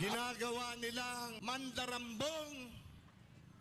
Ginagawa nilang mandarambong,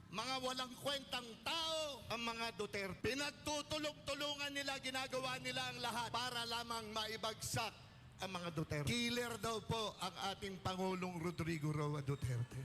mga walang kwentang tao, ang mga Duterte. Pinagtutulong-tulungan nila, ginagawa nila ang lahat para lamang maibagsak ang mga Duterte. Killer daw po ang ating Pangulong Rodrigo Roa Duterte.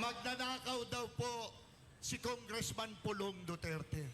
Magnanakaw daw po si Congressman Pulong Duterte.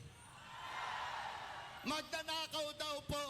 Magnanakaw daw po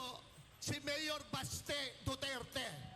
si Mayor Baste Duterte.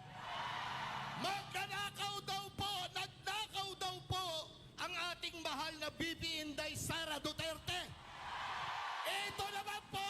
Na Bibi Inday Sara Duterte. Ito naman po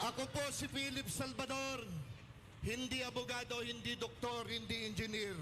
Ako po si Philip Salvador. Hindi abogado, hindi doktor, hindi engineer.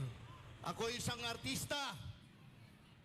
Ako isang artista,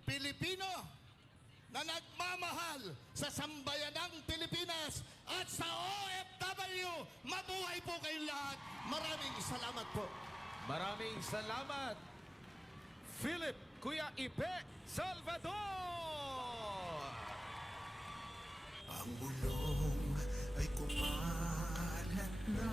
Pilipino, na nagmamahal sa sambayanang Pilipinas at sa OFW. Mabuhay po kayong lahat. Maraming salamat po. Maraming salamat, Philip Kuya Ipe Salvador! Ang bulong ay kumalat na.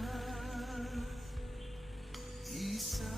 Isa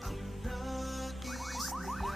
ang nais nila.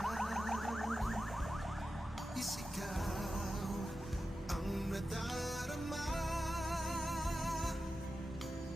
Isigaw ang nadarama.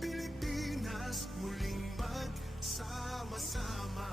Pilipinas muling magsama-sama.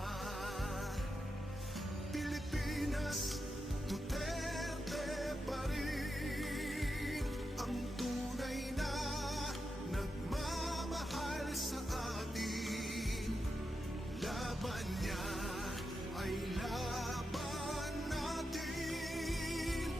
Pilipinas, ay laban natin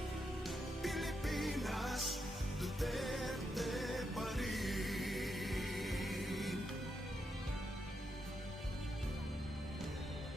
Pilipinas, Duterte pa rin.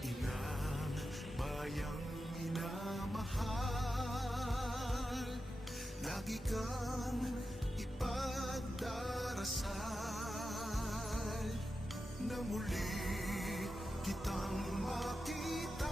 Inang bayang minamahal Lagi kang ipagdarasal. Na muli kitang makita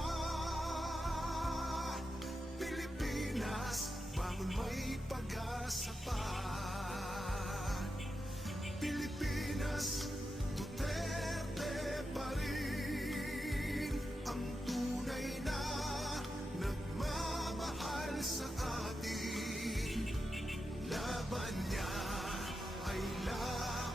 понять.